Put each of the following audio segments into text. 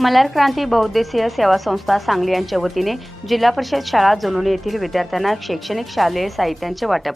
मल्हार क्रांती बहुद्देशीय सेवा संस्था सांगली यांच्या वतीने जिल्हा परिषद शाळा जोनोनी येथील विद्यार्थ्यांना शैक्षणिक शालेय साहित्यांचे वाटप.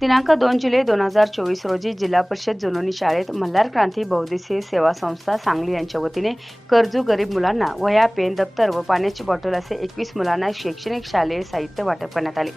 दिनांक दोन जुलै दोन हजार चोवीस रोजी जिल्हा परिषद जुनोनी शाळेत मल्हार क्रांती बहुउद्देशीय सेवा संस्था सांगली यांच्या वतीने कर्जू गरीब मुलांना वह्या पेन दप्तर व पाण्याची बॉटल असे एकवीस मुलांना शैक्षणिक शालेय साहित्य वाटप करण्यात आले.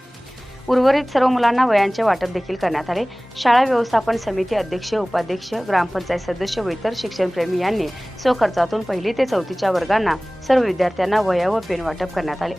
उर्वरित सर्व मुलांना वयांचे वाटप देखील करण्यात आले. शाळा व्यवस्थापन समिती अध्यक्ष उपाध्यक्ष ग्रामपंचायत सदस्य व इतर शिक्षणप्रेमी यांनी स्वखर्चातून पहिली ते चौथीच्या वर्गांना सर्व विद्यार्थ्यांना वया व पेन वाटप करण्यात आले.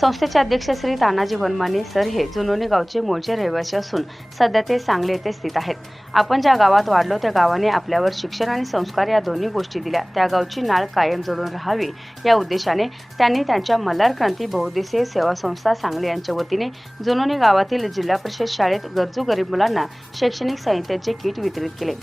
संस्थेचे अध्यक्ष श्री तानाजी वनमाने सर हे जुनोनी गावचे मूळचे रहिवासी असून सध्या ते सांगली येथे स्थित आहेत. आपण ज्या गावात वाढलो त्या गावाने आपल्यावर शिक्षण आणि संस्कार या दोन्ही गोष्टी दिल्या. त्या गावची नाळ कायम जोडून राहावी या उद्देशाने त्यांनी त्यांच्या मल्हार क्रांती बहुउद्देशीय सेवा संस्था सांगली यांच्या वतीने जुनोनी गावातील जिल्हा परिषद शाळेत गरजू गरीब मुलांना शैक्षणिक साहित्याचे किट वितरित केले.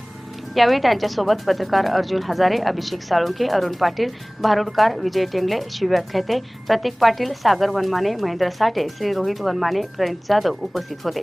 यावेळी त्यांच्यासोबत पत्रकार अर्जुन हजारे अभिषेक साळुंके अरुण पाटील भारुडकार विजय टेंगले शिव्या खेते प्रतीक पाटील सागर वनमाने महेंद्र साठे श्री रोहित वनमाने प्रणित जाधव उपस्थित होते.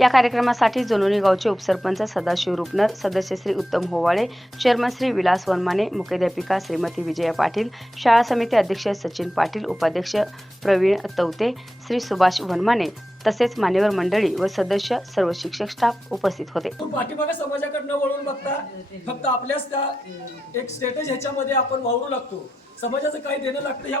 या कार्यक्रमासाठी जोनोनी गावचे उपसरपंच सदाशिव रुपनर सदस्य श्री उत्तम होवाळे चेअरमन श्री विलास वनमाने मुख्याध्यापिका श्रीमती विजया पाटील शाळा समिती अध्यक्ष सचिन पाटील उपाध्यक्ष प्रवीण तवते श्री सुभाष वनमाने तसेच मान्यवर मंडळी व सदस्य सर्व शिक्षक स्टाफ उपस्थित होते. तो पाठीमागे समाजाकडनं वळून बघता फक्त आपल्याच त्या एक स्टेटस ह्याच्यामध्ये आपण वावरू लागतो. समाजाचं काही देणं लागतं ह्या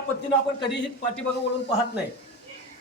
पद्धतीनं आपण कधीही पाठीमागे वळून पाहत नाही.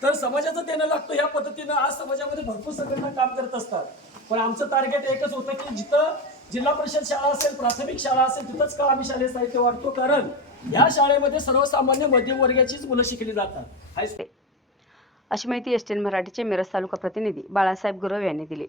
तर समाजाचं देणं लागतं ह्या पद्धतीनं. आज समाजामध्ये भरपूर संघटना काम करत असतात. पण आमचं टार्गेट एकच होतं की जिथं जिल्हा परिषद शाळा असेल प्राथमिक शाळा असेल तिथंच का आम्ही शालेय साहित्य वाढतो? कारण ह्या शाळेमध्ये सर्वसामान्य मध्यमवर्गाचीच मुलं शिकली जातात. अशी माहिती एस टी एन मराठीचे मिरज तालुका प्रतिनिधी बाळासाहेब गुरव यांनी दिली.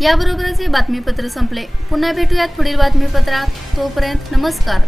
याबरोबरच हे बातमीपत्र संपले. पुन्हा भेटूयात पुढील बातमीपत्रात. तोपर्यंत नमस्कार.